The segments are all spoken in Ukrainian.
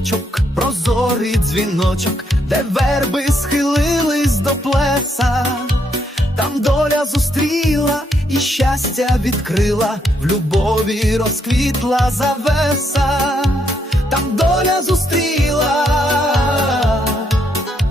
тихий прозорий дзвіночок, де верби схилились до плеса, там доля зустріла і щастя відкрила, в любові розквітла завеса, там доля зустріла,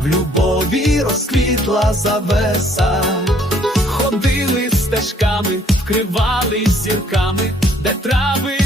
в любові розквітла завеса. Ходили стежками, вкривались зірками, де трави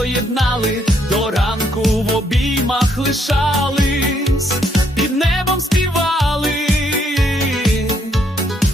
поєднали, до ранку в обіймах лишались, під небом співали,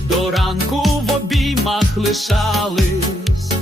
до ранку в обіймах лишались.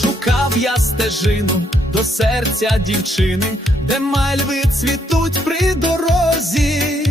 Шукав я стежину до серця дівчини, де мальви цвітуть при дорозі,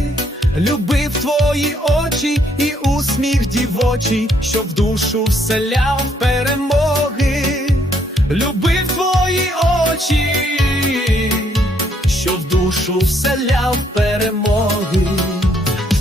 любив твої очі і усміх дівочий, що в душу вселяв перемоги, любив твої очі, що в душу вселяв перемоги.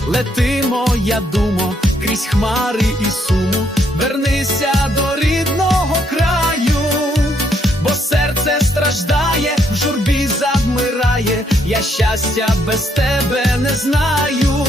Лети, моя думо, крізь хмари і суму, вернися я щастя без тебе не знаю,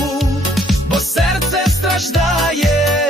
бо серце страждає,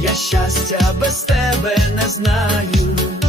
я щастя без тебе не знаю.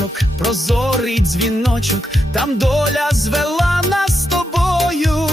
садочок, прозорий дзвіночок, там доля звела нас з тобою,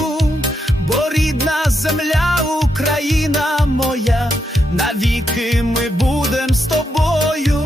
бо рідна земля, Україна моя, навіки ми будем з тобою,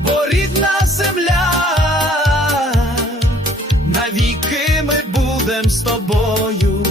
бо рідна земля, навіки ми будем з тобою.